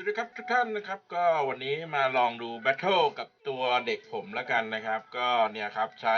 วัสดีครับทุกท่านนะครับก็วันนี้มาลองดูแบทเทิลกับตัวเด็กผมแล้วกันนะครับ ก็เนี่ยครับใช้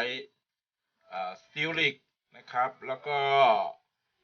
สติลลิกนะครับ แล้วก็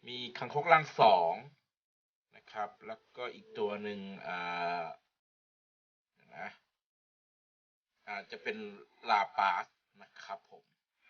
มีคังคกล่างสองนะครับ แล้วก็อีกตัวหนึ่งอ่านะอาจจะเป็นลาปาสนะครับผม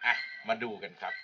อะมาดูกันครับ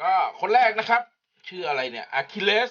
ก็คนแรกนะครับ ชื่ออะไรเนี่ยอะคิเลส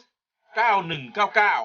เก้าหนึ่งเก้าเก้า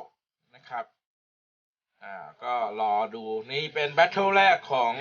อ่าก็รอดูนี่เป็นแบทเทิลแรกของ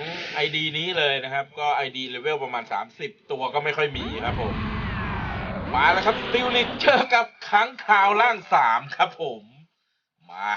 ID นี้เลยนะครับ ก็ ID เลเวลประมาณ 30 ตัวก็ไม่ค่อยมีครับผม มาแล้วครับติวลิเจอกับค้างคาวล่างสามครับผม มา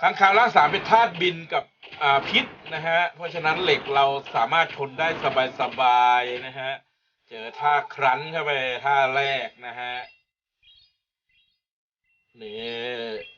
ค้างคาวล่างสามเป็นธาตุบินกับอ่าพิษนะฮะ เพราะฉะนั้นเหล็กเราสามารถทนได้สบายๆนะฮะ เจอท่าครั้นเข้าไปท่าแรกนะฮะนี่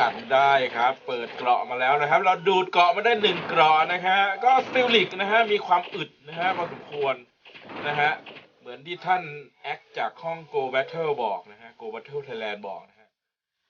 กันได้ครับ เปิดเกราะมาแล้วนะครับ เราดูดเกราะมาได้หนึ่งเกราะนะฮะ ก็สติลลิกนะฮะ มีความอึดนะฮะพอสมควรนะฮะ เหมือนที่ท่านแอคจากห้อง Go Battle บอกนะฮะ Go Battle Thailand บอกนะฮะ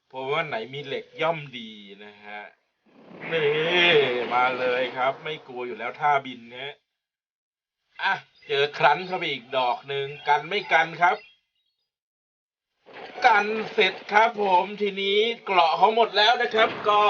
เพราะว่าไหนมีเหล็กย่อมดีนะฮะ นี่มาเลยครับ ไม่กลัวอยู่แล้วท่าบินนะฮะ อะ เจอครั้นเข้าไปอีกดอกหนึ่งกันไม่กันครับ กันเสร็จครับผมทีนี้เกราะเขาหมดแล้วนะครับ ก็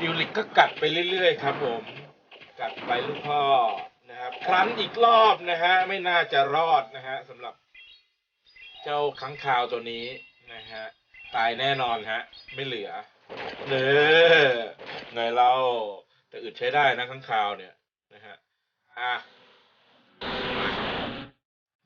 ดิวลิกก็กัดไปเรื่อย ๆ ครับ ผม กัดไปลูกพ่อนะครับครั้นอีกรอบนะฮะไม่น่าจะรอดนะฮะสำหรับเจ้าค้างคาวตัวนี้นะฮะตายแน่นอนฮะ ไม่เหลือเน้อไงเราแต่อึดใช้ได้นะค้างคาวเนี่ยนะฮะอะ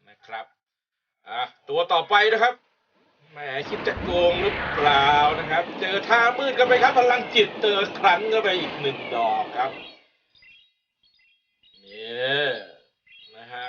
นะครับอะตัวต่อไปนะครับ แหมคิดจะโกงหรือเปล่านะครับ เจอท่ามืดกันไปครับพลังจิตเจอครั้งก็ไปอีกหนึ่งดอกครับเนี่ยนะฮะ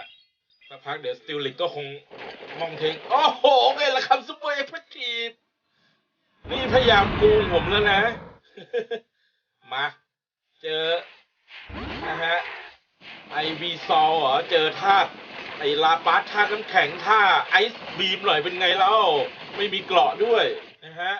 สักพักเดี๋ยวสติลลิกก็คงมองเทงโอ้โหไงละครับซุปเปอร์เอฟเฟกตีฟนี่พยายามโกงผมแล้วนะ มา เจอนะฮะไอวีซอลเหรอ เจอท่า ไอลาปาร์ตท่าน้ำแข็งท่าไอซ์บีมหน่อยเป็นไงเล่า ไม่มีเกราะด้วยนะฮะ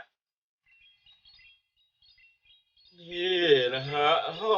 นี่นะฮะโอ้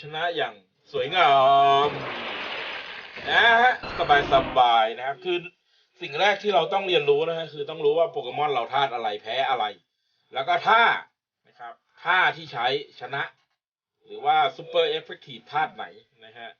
ชนะอย่างสวยงามนะฮะสบายสบายๆนะครับคือสิ่งแรกที่เราต้องเรียนรู้นะฮะคือต้องรู้ว่าโปเกมอนเราธาตุอะไรแพ้อะไร แล้วก็ท่านะครับท่าที่ใช้ชนะ หรือว่าซูเปอร์เอฟเฟกตีฟธาตุไหนนะฮะ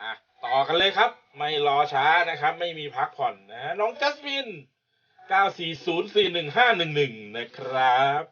อะ ต่อกันเลยครับ ไม่รอช้านะครับ ไม่มีพักผ่อนนะน้องจัสมิน 94041511 นะครับ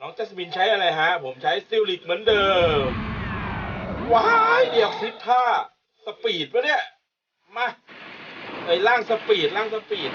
น้องจัสมินใช้อะไรฮะ ผมใช้ซิลลิกเหมือนเดิม ว้ายเดี๋ยวซิท่าสปีดปะเนี่ย มาไอ้ล่างสปีดล่างสปีด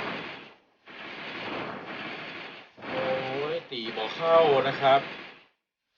โอ้ยตีบอกเข้านะครับ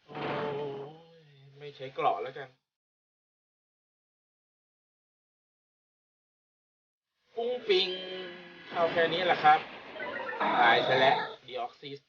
โอ้ยไม่ใช้เกราะแล้วกัน ปุ้งปิงเข้าแค่นี้แหละครับ ตายซะแล้วดีออกซิส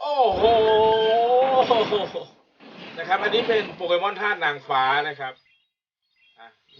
โอ้โห นะครับ อันนี้เป็นโปเกมอนธาตุนางฟ้านะครับ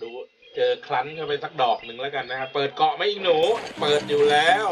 ดูเจอคลั้นเข้าไปสักดอกหนึ่งแล้วกันนะครับ เปิดเกาะไหม่อีกหนู เปิดอยู่แล้ว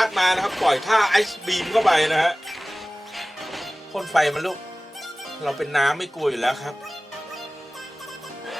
าดมานะครับปล่อยท่าไอซ์บีมเข้าไปนะฮะพ่นไฟมันลูก เราเป็นน้ำไม่กลัวอยู่แล้วครับ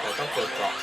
แต่ต้องเปิดเกราะ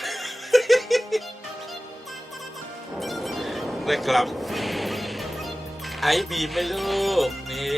นะครับไอซ์บีมไม่ลูกนี่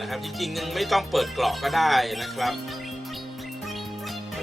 นะครับ จริงๆยังไม่ต้องเปิดกราะก็ได้นะครับ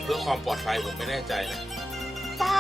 เพื่อความปลอดภัยผมไม่แน่ใจนะป้า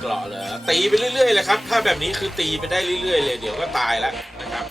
เกราะเหรอตีไปเรื่อยๆเลยครับ ถ้าแบบนี้คือตีไปได้เรื่อยๆ เลยเดี๋ยวก็ตายแล้วนะครับ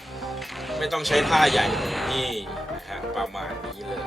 ไม่ต้องใช้ท่าใหญ่นี่นะครับประมาณนี้เลย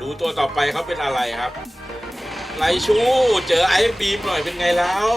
ดูตัวต่อไปเขาเป็นอะไรครับไลชูเจอไอซ์บีมหน่อยเป็นไงแล้ว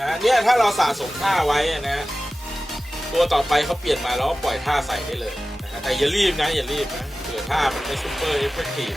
นะเนี่ยถ้าเราสะสมท่าไว้นะตัวต่อไปเขาเปลี่ยนมาแล้วก็ปล่อยท่าใส่ได้เลยนะแต่อย่ารีบนะอย่ารีบนะเผื่อท่ามันไม่ซุปเปอร์เอฟเฟกตีฟ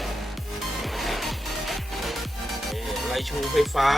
ไลชูไฟฟ้า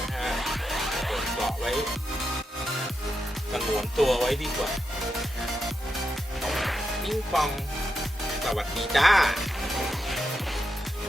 นะฮะ เกาะไว้สงวนตัวไว้ดีกว่าปิ้งปองสวัสดีจ้า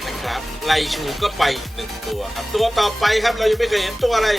นะครับไลชูก็ไปหนึ่งตัวครับ ตัวต่อไปครับเรายังไม่เคยเห็นตัวอะไร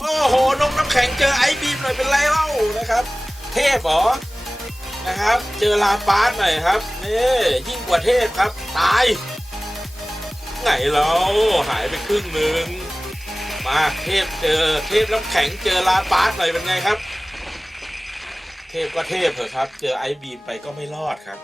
โอ้โหนกน้ำแข็งเจอไอบีมหน่อยเป็นไรเล่านะครับ เทพหรอนะครับ เจอลาปาสหน่อยครับนี่ยิ่งกว่าเทพครับ ตาย ไหนเราหายไปครึ่งหนึ่ง มาเทพเจอเทพน้ำแข็งเจอลาปาสหน่อยเป็นไงครับ เทพก็เทพเถอะครับ เจอไอบีมไปก็ไม่รอดครับ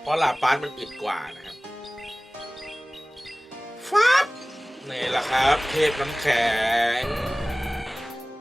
เพราะลาปาร์สมันอึดกว่านะครับฟับนี่แหละครับ เทพน้ำแข็ง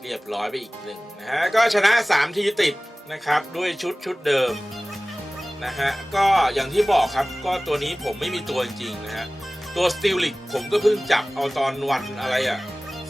เรียบร้อยไปอีกหนึ่งนะฮะก็ชนะ3ทีติดนะครับด้วยชุดชุดเดิมนะฮะก็อย่างที่บอกครับก็ตัวนี้ผมไม่มีตัวจริงนะฮะ ตัวสติลลิกผมก็เพิ่งจับเอาตอนวันอะไรอะ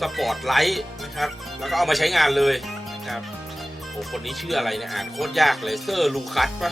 สปอร์ตไลท์นะครับ แล้วก็เอามาใช้งานเลยนะครับโอ้คนนี้ชื่ออะไรเนี่ยอ่านโคตรยากเลยเซอร์ลูคัสปะ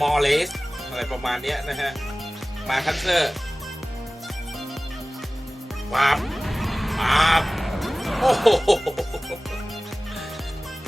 มอเลสอะไรประมาณเนี้ยนะฮะ มาคันเซอร์ป๊าบป๊าบโอ้โห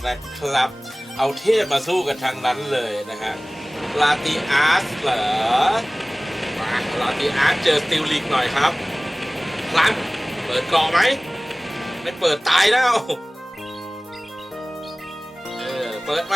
นะครับ เอาเทพมาสู้กันทางนั้นเลยนะฮะลาติอาร์สเหรอ มาลาติอาร์เจอสติลลิกหน่อยครับพลันเปิดเกราะไหม ไม่เปิดตายแล้ว เออ เปิดไหม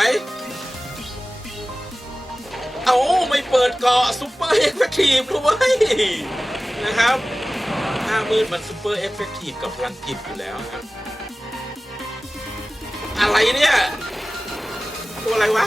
เอาไม่เปิดเกาะซุปเปอร์เอ็กซ์แฟทีฟด้วยนะครับหน้ามืดมันซูเปอร์เอฟเฟกตีฟกับพลังจิตอยู่แล้วครับ อะไรเนี่ย ตัวอะไรวะ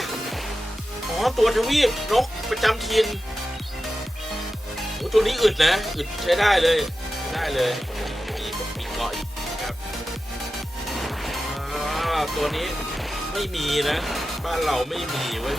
อ๋อ ตัวทวีปนกประจำทิน โอ้ตัวนี้อึดนะ อึดใช้ได้เลยใช้ได้เลย มีมีเกาะอีกนะครับตัวนี้ไม่มีนะ บ้านเราไม่มีเว้ย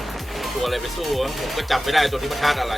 ตัวอะไรไปสู้วะผมก็จำไม่ได้ตัวนี้มันธาตุอะไร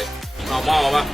นอร์มอลปะ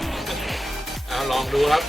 อ่าลองดูครับ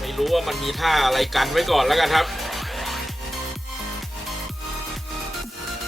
ไม่รู้ว่ามันมีท่าอะไรกันไว้ก่อนแล้วกันครับ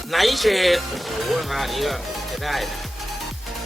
ไนเชดโอ้โหท่านี้ก็จะได้นะ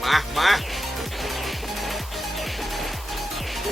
มา มา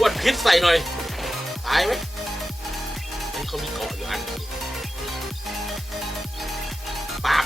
วดพิษใส่หน่อย ตายไหมนี่เขามีเกาะอยู่อันนึงปาก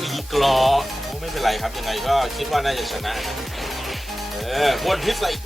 มีกรอโอ้ไม่เป็นไรครับ ยังไงก็คิดว่าน่าจะชนะนะเออดวดพิษใส่อีก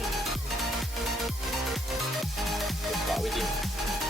เกาะไว้ดิ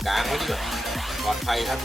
กลางไว้ดีกว่าปลอดภัยครับ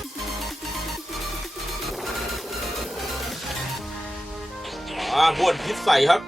อ่าบวนพิษใส่ครับ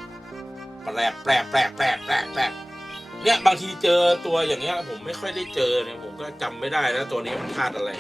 แปลกแปลกแปลกแปลกแปลกแปลก เนี่ยบางทีเจอตัวอย่างเงี้ย ผมไม่ค่อยได้เจอเนี่ยผมก็จำไม่ได้แล้วตัวนี้มันธาตุอะไร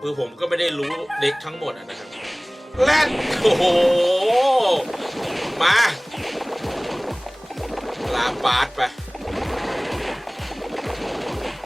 คือผมก็ไม่ได้รู้เด็กทั้งหมดนะครับแรดโอ้โห มาลาปาดไป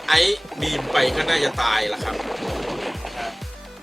ไอ้บีมไปก็น่าจะตายละครับ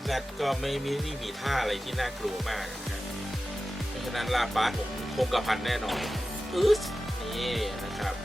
แรดก็ไม่มีนี่มีท่าอะไรที่น่ากลัวมากนะครับเพราะฉะนั้นลาปาสผมคงกระพันแน่นอนอึสนี่นะครับ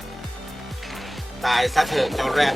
ตายซะเถอะเจ้าแรด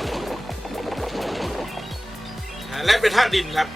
นะฮะแรดเป็นธาตุดินครับ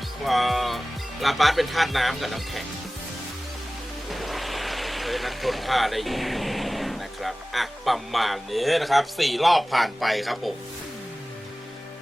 ลาปาสเป็นธาตุน้ำกับน้ำแข็งเพราะฉะนั้นทนท่าได้อยู่นะครับอะประมาณนี้นะครับสี่รอบผ่านไปครับผม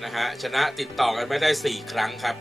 นะฮะชนะติดต่อกันไม่ได้4ครั้งครับ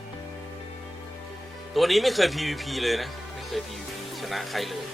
ตัวนี้ไม่เคย PVP เลยนะ ไม่เคย PVP ชนะใครเลย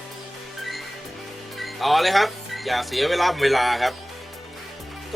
ต่อเลยครับ อย่าเสียเวลาเวลาครับ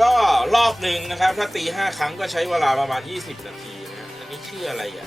ก็รอบหนึ่งนะครับ ถ้าตี5ครั้งก็ใช้เวลาประมาณ 20 นาทีนะอันนี้ชื่ออะไรอะ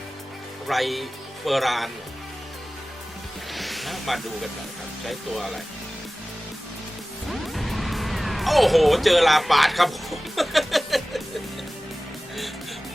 ไรเฟอร์รานนะมาดูกันหน่อยครับ ใช้ตัวอะไร โอ้โห เจอลาปาดครับผม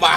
มา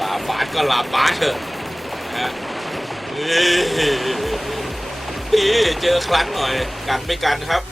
ลาปาดก็ลาปาดเถอะนะฮะเฮ้ยเจอครั้งหน่อยกันไม่กันครับ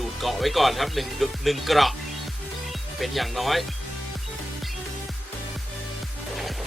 ดูดเกาะไว้ก่อนครับหนึ่งหนึ่งเกราะ เป็นอย่างน้อย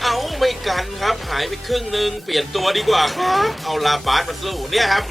เอาไม่กันครับหายไปครึ่งหนึ่งเปลี่ยนตัวดีกว่าครับ เอาลาปาสมาสู้เนี่ยครับ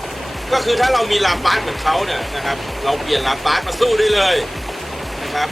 ก็คือถ้าเรามีลาปาสเหมือนเขาเนี่ยนะครับ เราเปลี่ยนลาปาสมาสู้ได้เลยนะครับ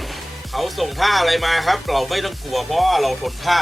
เขาส่งท่าอะไรมาครับ เราไม่ต้องกลัวเพราะเราทนท่า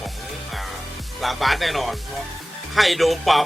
ของอ่าลาปาสแน่นอนเพราะให้โดปับ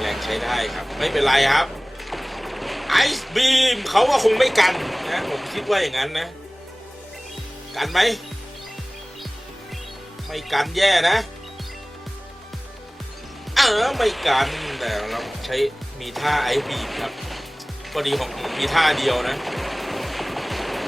แรงใช้ได้ครับ ไม่เป็นไรครับ ไอซ์บีมเขาก็คงไม่กันนะผมคิดว่าอย่างนั้นนะ กันไหม ไม่กันแย่นะเออไม่กันแต่เราใช้มีท่าไอบีมครับพอดีของผมมีท่าเดียวนะ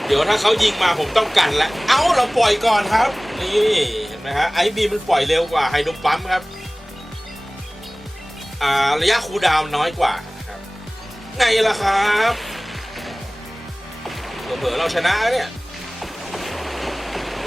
เดี๋ยวถ้าเขายิงมาผมต้องกันแล้วเอ้าเราปล่อยก่อนครับนี่เห็นไหมฮะไอบีมมันปล่อยเร็วกว่าไฮโดรปั๊มครับ อ่าระยะคูลดาวน์น้อยกว่า ไงล่ะครับเผื่อเราชนะเนี่ย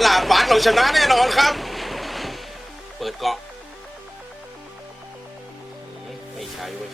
ลาบาสเราชนะแน่นอนครับ เปิดเกาะไม่ใช่เว้ย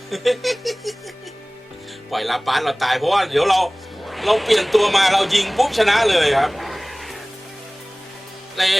ปล่อยลาบาสเราตายเพราะว่าเดี๋ยวเราเราเปลี่ยนตัวมาเรายิงปุ๊บชนะเลยครับนี่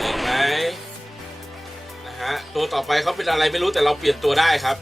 เห็นไหมนะฮะตัวต่อไปเขาเป็นอะไรไม่รู้แต่เราเปลี่ยนตัวได้ครับ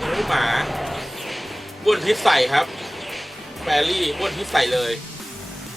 ลูหมาบ้วนพิษใส่ครับแฟรี่บ้วนพิษใส่เลย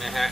นะฮะ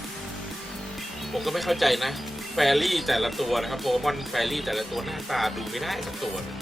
ผมก็ไม่เข้าใจนะแฟรี่แต่ละตัวนะครับโปเกมอนแฟรี่แต่ละตัวหน้าตาดูไม่ได้สักตัวนะ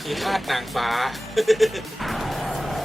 คือธาตุนางฟ้า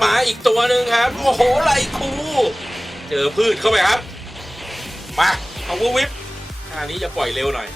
มาอีกตัวหนึ่งครับ โอ้โหไรคู เจอพืชเข้าไปครับ มาเอาวูวิปท่านี้จะปล่อยเร็วหน่อย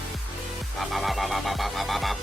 ปั๊บปั๊บปั๊บปั๊บปั๊บปั๊บปั๊บปั๊บปั๊บ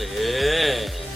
นี่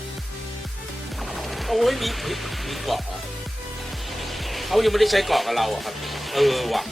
โอ้ยมีเฮ้ยมีเกาะเหรอเขายังไม่ได้ใช้เกาะกับเราอะครับ เออว่ะ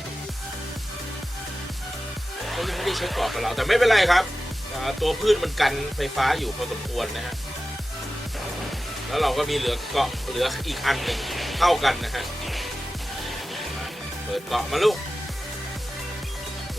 เขายังไม่ได้ใช้เกาะกับเรา แต่ไม่เป็นไรครับตัวพืชมันกันไฟฟ้าอยู่พอสมควรนะฮะแล้วเราก็มีเหลือเกาะเหลืออีกอันหนึ่งเท่ากันนะฮะเปิดเกาะมาลูก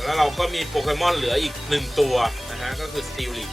แล้วเราก็มีโปเกมอนเหลืออีกหนึ่งตัวนะฮะก็คือสติลิ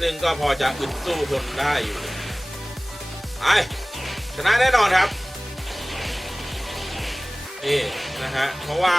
ซึ่งก็พอจะอึดสู้ทนได้อยู่ ไปชนะแน่นอนครับนี่นะฮะเพราะว่า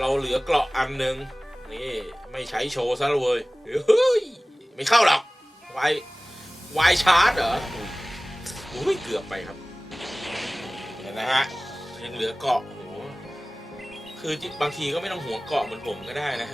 เราเหลือเกราะอันหนึ่งนี่ไม่ใช้โชว์ซะเลยเฮ้ยไม่เข้าหรอกไวายวชาร์จเหรออุ้ยเกือบไปครับเห็นนะฮะยังเหลือเกราะโอ้คือบางทีก็ไม่ต้องห่วงเกราะเหมือนผมก็ได้นะ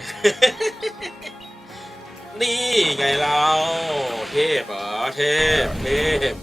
นี่ไงเราเทพเหรอเทพเทพ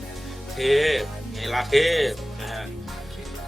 เทพไงล่ะเทพนะฮะ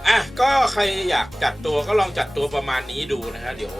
อะก็ใครอยากจัดตัวก็ลองจัดตัวประมาณนี้ดูนะฮะเดี๋ยว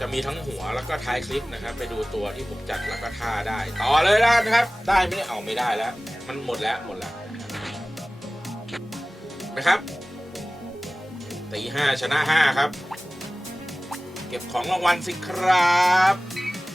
จะมีทั้งหัวแล้วก็ท้ายคลิปนะครับ ไปดูตัวที่ผมจัดแล้วก็ท่าได้ ต่อเลยนะครับ ได้ไมเนี่ยเอาไม่ได้แล้ว มันหมดแล้วหมดแล้วนะครับตีห้าชนะห้าครับ เก็บของรางวัลสิครับ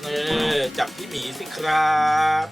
เออจับพี่หมีสิครับ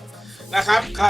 นะครับ ใคร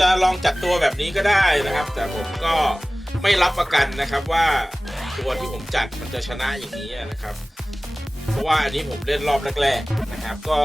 จะลองจัดตัวแบบนี้ก็ได้นะครับ แต่ผมก็ไม่รับประกันนะครับว่าตัวที่ผมจัดมันจะชนะอย่างนี้นะครับ เพราะว่าอันนี้ผมเล่นรอบแรกๆนะครับ ก็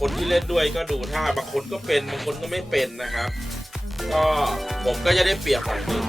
คนที่เล่นด้วยก็ดูถ้าบางคนก็เป็นบางคนก็ไม่เป็นนะครับ ก็ผมก็จะได้เปรียบหน่อยหนึง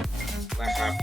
นะครับ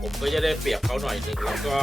ผมก็จะได้เปรียบเขาหน่อยหนึ่งแล้วก็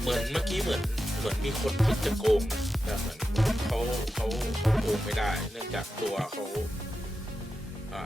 เหมือนเมื่อกี้เหมือน เหมือนมีคนคิดจะโกงนะแต่เหมือนเขาเขาเขาโกงไม่ได้ เนื่องจากตัวเขา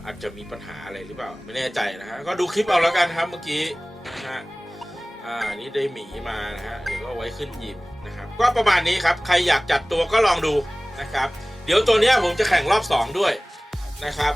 อาจจะมีปัญหาอะไรหรือเปล่า ไม่แน่ใจนะฮะก็ดูคลิปเอาแล้วกันครับเมื่อกี้นะฮะอ่านี่ได้หมีมานะฮะเดี๋ยวก็ไว้ขึ้นยิมนะครับก็ประมาณนี้ครับใครอยากจัดตัวก็ลองดูนะครับเดี๋ยวตัวเนี้ยผมจะแข่งรอบ 2 ด้วยนะครับ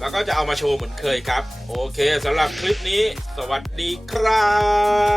แล้วก็จะเอามาโชว์เหมือนเคยครับ โอเคสำหรับคลิปนี้ สวัสดีครั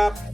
บ